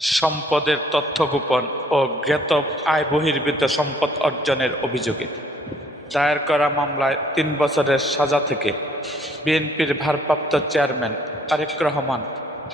সম্পদের তথ্য গোপন ও জ্ঞাত আয় বহির্ভূত সম্পদ অর্জনের অভিযোগে দায়ের করা মামলায় তিন বছরের সাজা থেকে বিএনপির ভারপ্রাপ্ত চেয়ারম্যান তারেক রহমান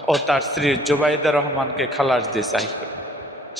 ও তার স্ত্রী জুবাইদা রহমানকে খালাস দিয়েছে হাইকোর্ট।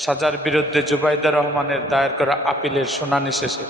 সাজার বিরুদ্ধে জুবাইদা রহমানের দায়ের করা আপিলের শুনানি শেষে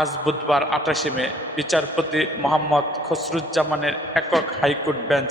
আজ বুধবার আঠাশে মে বিচারপতি মোহাম্মদ খসরুজ্জামানের একক হাইকোর্ট বেঞ্চ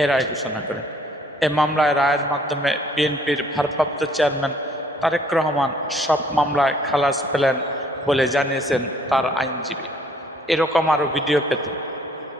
এ রায় ঘোষণা করেন। এ মামলায় রায়ের মাধ্যমে বিএনপির ভারপ্রাপ্ত চেয়ারম্যান তারেক রহমান সব মামলায় খালাস পেলেন বলে জানিয়েছেন তার আইনজীবী। এরকম আরও ভিডিও পেতে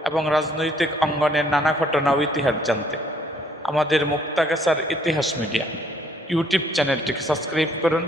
এবং রাজনৈতিক অঙ্গনের নানা ঘটনা ও ইতিহাস জানতে। আমাদের মুক্তাগাছার ইতিহাস মিডিয়া ইউটিউব চ্যানেলটিকে সাবস্ক্রাইব করুন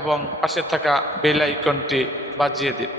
এবং পাশে থাকা বেল আইকনটি বাজিয়ে দিন।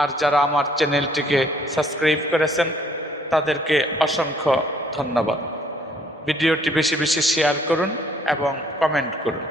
আর যারা আমার চ্যানেলটিকে সাবস্ক্রাইব করেছেন, তাদেরকে অসংখ্য ধন্যবাদ। ভিডিওটি বেশি বেশি শেয়ার করুন এবং কমেন্ট করুন।